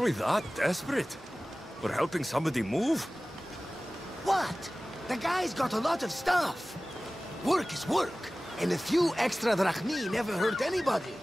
we that desperate? We're helping somebody move? What? The guy's got a lot of stuff. Work is work, and a few extra drachmi never hurt anybody.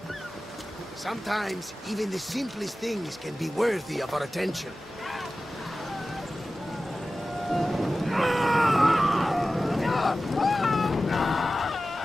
Sometimes, even the simplest things can be worthy of our attention.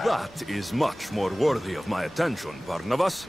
That is much more worthy of my attention, Barnabas.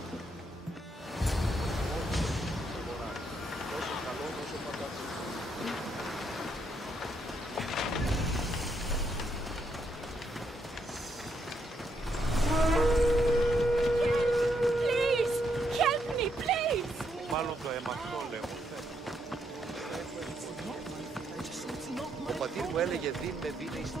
Ο πατήρ μου έλεγε δίν με δίνε εις την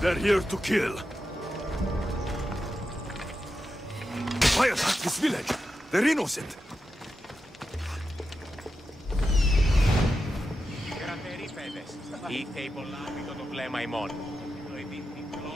They're here to kill. Why attack this village? They're innocent. Κρατεροί παιδες, ήθε υπολάβητο το βλέμμα ημών.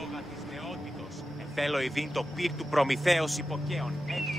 άλογα της νεότητος. Εθέλω ειδήν το πυρ του Προμηθέως υποκαίων. Έτυ...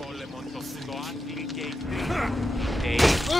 πόλεμον το το άθλη και οι τρεις. Είτε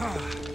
Thank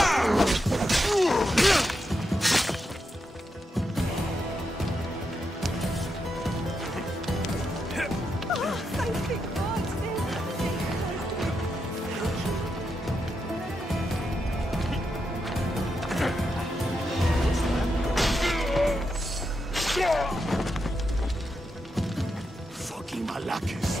Fucking Malakis.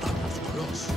That was close.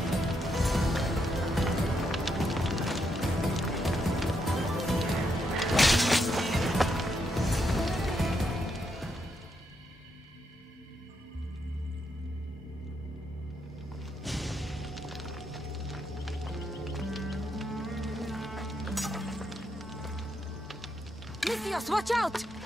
Misthios, watch out!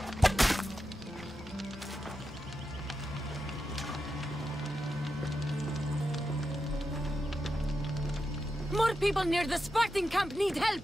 People near the Spartan camp need help!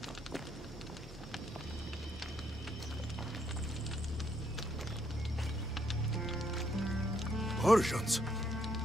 Persians.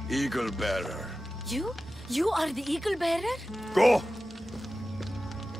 Eagle bearer. You? You are the eagle bearer? Go!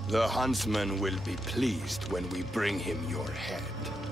The huntsman will be pleased when we bring him your head.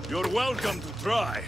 You're welcome to try.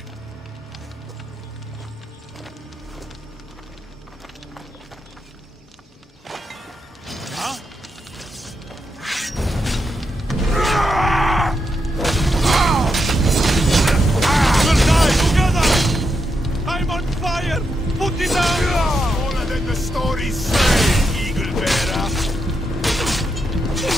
It than the stories say, Eagle Bearer.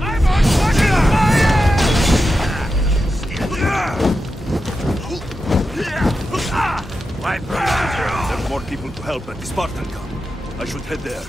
I'm on fire! My brother. There are more people to help at the Spartan camp. I should head there.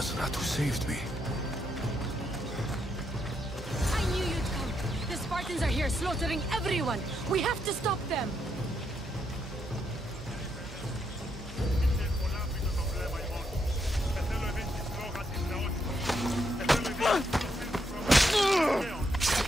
Who was that who saved me? I knew you'd come. The Spartans are here slaughtering everyone. We have to stop them.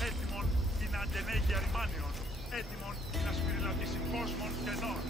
Έτοιμον την αντενέγεια ρημάνιων. Έτοιμον να σφυριλατήσει κόσμων κενών.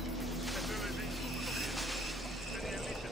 Και θέλω ειδήσεις του πρωτοβουλίου. Περιελίσσεται το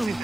Ήρθε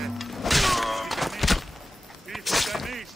κανείς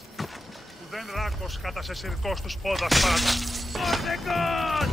που δεν ράκος κατά σε σειρκός τους πόδας πάντα. Μόρτεκον!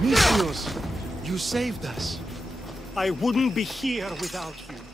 Misthios, you saved us. I wouldn't be here without you.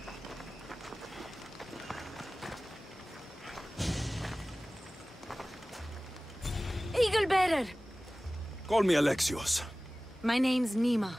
Call me Alexios. My name's Nima.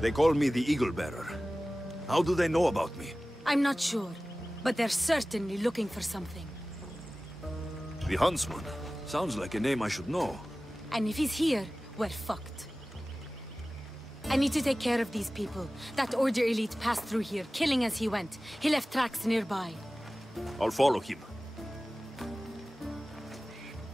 They call me the Eagle Bearer. How do they know about me? I'm not sure, but they're certainly looking for something. The Huntsman. Sounds like a name I should know. And if he's here, we're fucked. I need to take care of these people. That Order elite passed through here, killing as he went. He left tracks nearby. I'll follow him.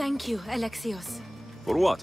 Thank you, Alexios, For what?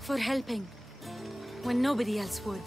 for helping. When nobody else would.